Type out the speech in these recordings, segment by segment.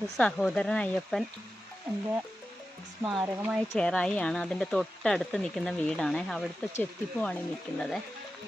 ഇത് സഹോദരൻ അയ്യപ്പൻ എന്റെ സ്മാരകമായ ചേറായിയാണ് അതിന്റെ തൊട്ടടുത്ത് നിൽക്കുന്ന വീടാണ്. അവിടുത്തെ ചെത്തിപ്പുമാണ് നിൽക്കുന്നത്.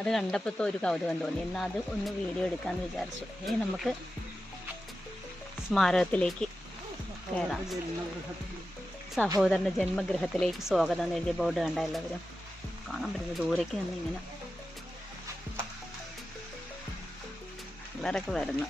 അത് കണ്ടപ്പോഴത്തെ ഒരു കൗതുകം തോന്നി. എന്നാൽ അത് ഒന്ന് വീഡിയോ എടുക്കാമെന്ന് വിചാരിച്ചു. ഇനി നമുക്ക് സ്മാരകത്തിലേക്ക് കയറാം സഹോദരന്റെ ജന്മഗൃഹത്തിലേക്ക് സ്വാഗതം എന്ന് എഴുതിയ ബോർഡ് കണ്ട എല്ലാവരും കാണാൻ പറ്റുന്നത് ദൂരേക്ക് നിന്ന് ഇങ്ങനെ എല്ലാവരൊക്കെ വരുന്നു.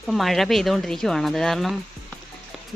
ഇപ്പം മഴ പെയ്തുകൊണ്ടിരിക്കുവാണ്. അത് കാരണം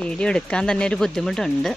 വീഡിയോ എടുക്കാൻ തന്നെ ഒരു ബുദ്ധിമുട്ടുണ്ട്.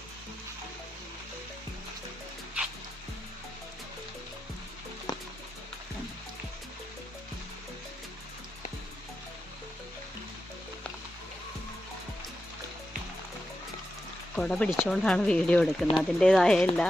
കുട പിടിച്ചുകൊണ്ടാണ് വീഡിയോ എടുക്കുന്നത്. അതിന്റേതായ എല്ലാ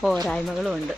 പോരായ്മകളും ഉണ്ട്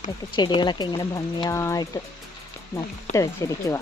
ഇതൊക്കെ ചെടികളൊക്കെ ഇങ്ങനെ ഭംഗിയായിട്ട് നട്ട് വെച്ചിരിക്കുക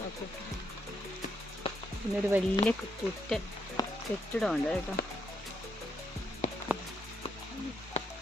പിന്നെ ഒരു വലിയ കുറ്റൻ കെട്ടിടമുണ്ട് കേട്ടോ.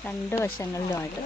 രണ്ട് വശങ്ങളിലുമായിട്ട്.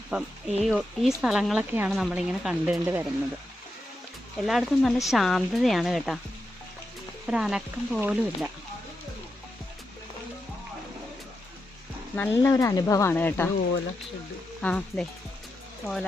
അപ്പം ഈ ഈ സ്ഥലങ്ങളൊക്കെയാണ് നമ്മളിങ്ങനെ കണ്ടുകൊണ്ട് വരുന്നത്. എല്ലായിടത്തും നല്ല ശാന്തതയാണ് കേട്ടോ. ഒരനക്കം പോലുമില്ല. പോലും ഇല്ല നല്ല ഒരു അനുഭവമാണ് കേട്ടോ. ഓല ആ അതെ ഓല.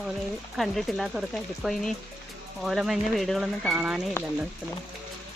ഓല കണ്ടിട്ടില്ലാത്തവർക്കായിട്ട് ഇപ്പോൾ ഇനി ഓലമഞ്ഞ വീടുകളൊന്നും കാണാനേ ഇല്ലല്ലോ ഇപ്പം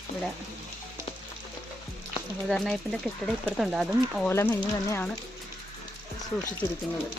ഇവിടെ സഹോദരനയപ്പിന്റെ കെട്ടിടം ഇപ്പുറത്തുണ്ട്. അതും ഓലമഞ്ഞ് തന്നെയാണ് സൂക്ഷിച്ചിരിക്കുന്നത്.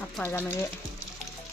ആ പഴമയെ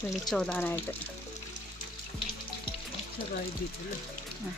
വിളിച്ചോതാനായിട്ട്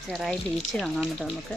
ചെറായി ബീച്ച് കാണാൻ പറ്റും നമുക്ക്.